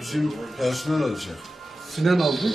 bizim personel alacak. Sinan aldı.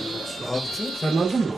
Altı. Sen aldın mı?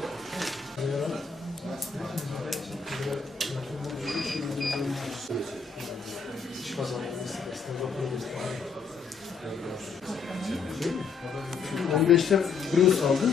On beşte Bruce aldı.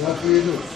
On altı yedi oldu.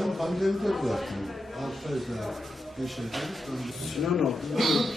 Ben pandemide bıraktım. Altı ay Sinan aldı.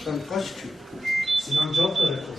Sen kaç kilo? Sinan Cap da rekor.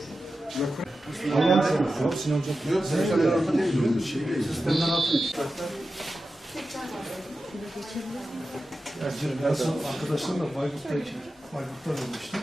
Allah'ın seversen. Yok Sinan Cap. Yok sen sen değil mi? Şey değil. Sistemden altın üç. En son arkadaşlarımla Bayburt'tayken. Bayburt'ta vermiştim.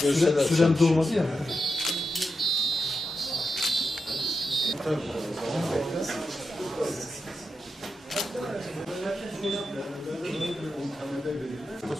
Şey. Süre, süren dolmadı ya.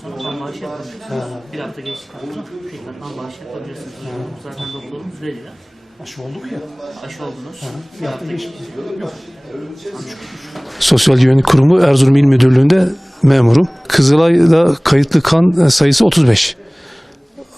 Sonra kan bağışı yapabiliyorsunuz. Bir hafta geçtikten sonra tekrar kan bağışı yapabilirsiniz. Zaten doktorumuz veriyor. Aşı olduk ya. Aşı oldunuz. Bir hafta geçti. Sosyal Güvenlik Kurumu Erzurum İl Müdürlüğü'nde memurum. Kızılay'da kayıtlı kan sayısı 35.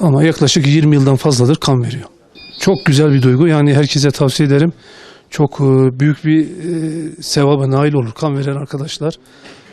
Ama yaklaşık 20 yıldan fazladır kan veriyor. Çok güzel bir duygu. Yani herkese tavsiye ederim. Çok e, büyük bir e, sevaba nail olur kan veren arkadaşlar.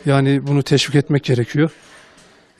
Yani bunu teşvik etmek gerekiyor.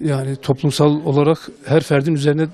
Yani toplumsal olarak her ferdin üzerine e,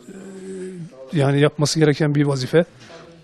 yani yapması gereken bir vazife.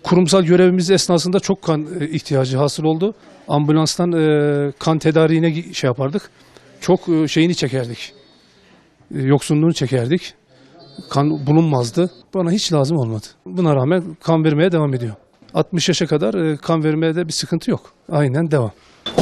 Kurumsal görevimiz esnasında çok kan e, ihtiyacı hasıl oldu. Ambulanstan e, kan tedariğine şey yapardık. Çok şeyini çekerdik. Yoksunluğunu çekerdik. Kan bulunmazdı. Bana hiç lazım olmadı. Buna rağmen kan vermeye devam ediyor. 60 yaşa kadar kan vermeye de bir sıkıntı yok. Aynen devam.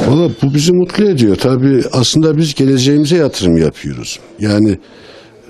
Valla bu bizi mutlu ediyor. Tabii aslında biz geleceğimize yatırım yapıyoruz. Yani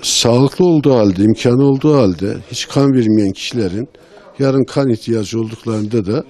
sağlıklı olduğu halde, imkanı olduğu halde hiç kan vermeyen kişilerin yarın kan ihtiyacı olduklarında da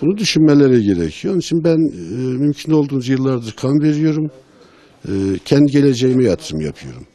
bunu düşünmeleri gerekiyor. Onun için ben e, mümkün olduğunca yıllardır kan veriyorum. E, kendi geleceğime yatırım yapıyorum.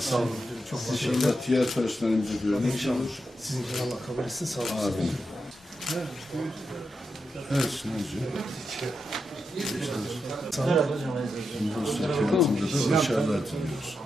Sağ olun. Çok teşekkürler. Diğer personelimize görüşürüz. Sizinkiler Allah kabul etsin. Sağ olun. Evet, Sinancığım. Başarılar diliyoruz.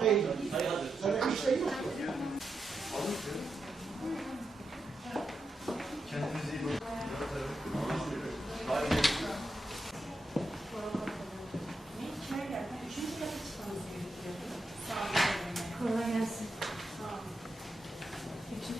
Kolay gelsin. Üçüncü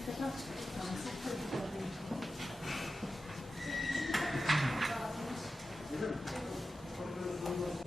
Thank you.